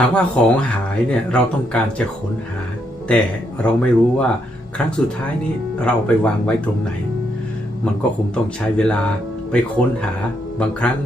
หากว่าของหายเนี่ยเราต้องการจะค้นหา แต่เราไม่รู้ว่าครั้งสุดท้ายนี้เราไปวางไว้ตรงไหน มันก็คงต้องใช้เวลาไปค้นหาบางครั้ง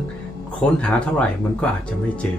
ค้นหาเท่าไหร่มันก็อาจจะไม่เจอ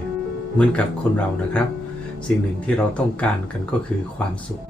เหมือนกับคนเรานะครับ สิ่งหนึ่งที่เราต้องการกันก็คือความสุข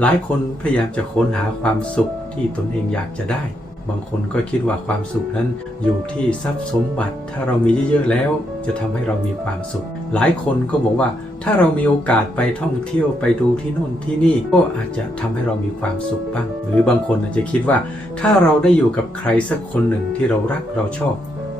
หลายคนพยายามจะค้นหาความสุขที่ตนเองอยากจะได้ บางคนก็คิดว่าความสุขนั้นอยู่ที่ทรัพย์สมบัติ ถ้าเรามีเยอะๆแล้ว จะทำให้เรามีความสุข หลายคนก็บอกว่า ถ้าเรามีโอกาสไปท่องเที่ยวไปดูที่โน่นที่นี่ก็อาจจะทำให้เรามีความสุขบ้าง หรือบางคนอาจจะคิดว่า ถ้าเราได้อยู่กับใครสักคนหนึ่งที่เรารักเราชอบ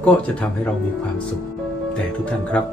ก็จะทำให้เรามีความสุข แต่ทุกท่านครับ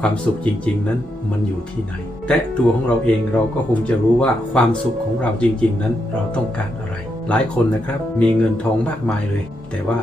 ความสุขจริง ๆ นั้นมันอยู่ที่ไหน แต่ตัวของเราเองเราก็คงจะรู้ว่าความสุขของเราจริง ๆ นั้นเราต้องการอะไร หลายคนนะครับมีเงินทองมากมายเลย แต่ว่า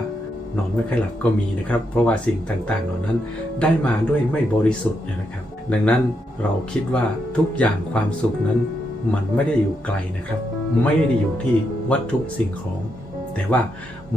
นอนไม่ค่อยหลับก็มีนะครับ เพราะว่าสิ่งต่างๆเหล่านั้นได้มาด้วยไม่บริสุทธิ์นะครับ ดังนั้นเราคิดว่าทุกอย่างความสุขนั้น มันไม่ได้อยู่ไกลนะครับ ไม่ได้อยู่ที่วัตถุสิ่งของ แต่ว่า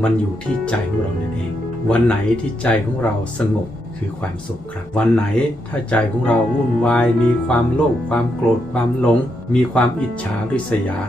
มันอยู่ที่ใจของเรานั่นเอง วันไหนที่ใจของเราสงบคือความสุขครับ วันไหนถ้าใจของเราวุ่นวาย มีความโลภความโกรธความหลง มีความอิจฉาริษยา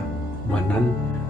วันนั้น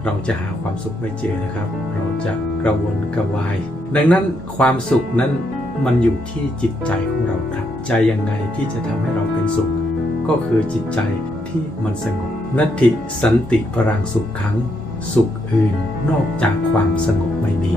เราจะหาความสุขไม่เจอนะครับ เราจะกระวนกระวาย ดังนั้นความสุขนั้นมันอยู่ที่จิตใจของเราครับ ใจยังไงที่จะทำให้เราเป็นสุข ก็คือจิตใจที่มันสงบนัตถิสันติพรังสุขขังสุขอื่นนอกจากความสงบไม่มี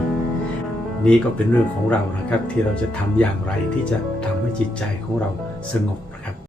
นี่ก็เป็นเรื่องของเรานะครับ ที่เราจะทำอย่างไรที่จะทำให้จิตใจของเราสงบนะครับ